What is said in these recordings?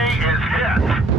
Is hit.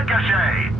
Ricochet.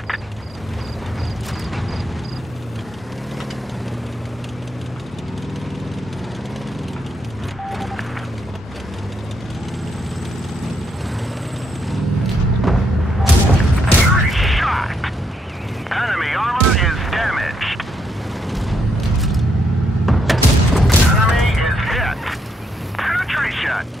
shot.